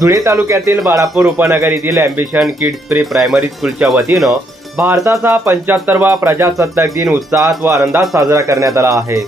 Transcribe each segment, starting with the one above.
धुळे तालुक्यातील बाळापूर उपनगर येथील अँबिशन किड्स प्री प्रायमरी स्कूलच्या वतीनं भारताचा पंच्याहत्तरवा प्रजासत्ताक दिन उत्साहात व आनंदात साजरा करण्यात आला आहे.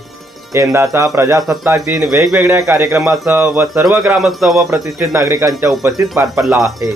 यंदाचा प्रजासत्ताक दिन वेगवेगळ्या कार्यक्रमासह व सर्व ग्रामस्थ व प्रतिष्ठित नागरिकांच्या उपस्थित पार पडला आहे.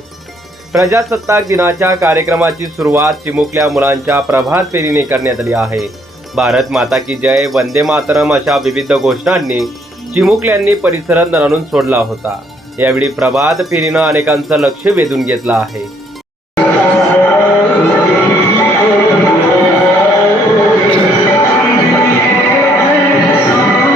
प्रजासत्ताक दिनाच्या कार्यक्रमाची सुरुवात चिमुकल्या मुलांच्या प्रभात फेरीने करण्यात आली आहे. भारत माता की जय वंदे मातरम अशा विविध घोषणांनी चिमुकल्यांनी परिसरात रणून सोडला होता. यावेळी प्रभात फेरीनं अनेकांचं लक्ष वेधून घेतलं आहे.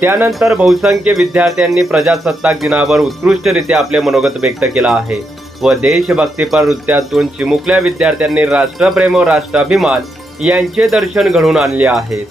त्यानंतर बहुसंख्य विद्यार्थ्यांनी प्रजासत्ताक दिनावर उत्कृष्टरित्या आपले मनोगत व्यक्त केलं आहे. व देशभक्तीपर नृत्यातून चिमुकल्या विद्यार्थ्यांनी राष्ट्रप्रेम व राष्ट्राभिमान यांचे दर्शन घडवून आणले आहे.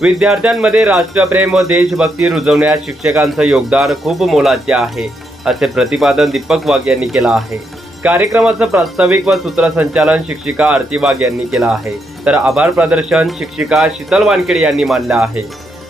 विद्यार्थ्यांमध्ये राष्ट्रप्रेम व देशभक्ती रुजवण्यात शिक्षकांचं योगदान खूप मोलाचे आहे असे प्रतिपादन दीपक वाघ यांनी केलं आहे. कार्यक्रमाचं प्रास्ताविक व सूत्रसंचालन शिक्षिका आरती वाघ यांनी केलं आहे. तर आभार प्रदर्शन शिक्षिका शीतल वानखेडे यांनी मानलं आहे.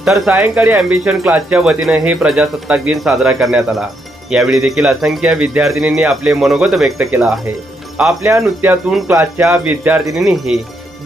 तर सायंकाळी अँबिशन क्लासच्या वतीने हे प्रजासत्ताक दिन साजरा करण्यात आला. यावेळी देखील असंख्य विद्यार्थिनींनी आपले मनोगत व्यक्त केलं आहे. आपल्या नृत्यातून क्लासच्या विद्यार्थिनींनीही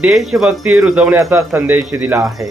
देशभक्ती रुजवण्याचा संदेश दिला आहे.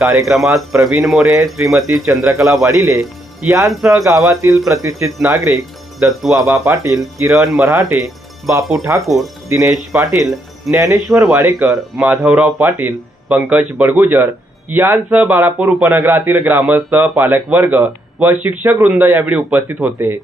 कार्यक्रमात प्रवीण मोरे श्रीमती चंद्रकला वाडिले यांसह गावातील प्रतिष्ठित नागरिक दत्तू आबा पाटील किरण मराठे बापू ठाकूर दिनेश पाटील ज्ञानेश्वर वाडेकर माधवराव पाटील पंकज बडगुजर यांसह बाळापूर उपनगरातील ग्रामस्थ पालकवर्ग व शिक्षक वृंद यावेळी उपस्थित होते.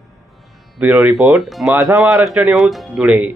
ब्युरो रिपोर्ट माझा महाराष्ट्र न्यूज धुळे.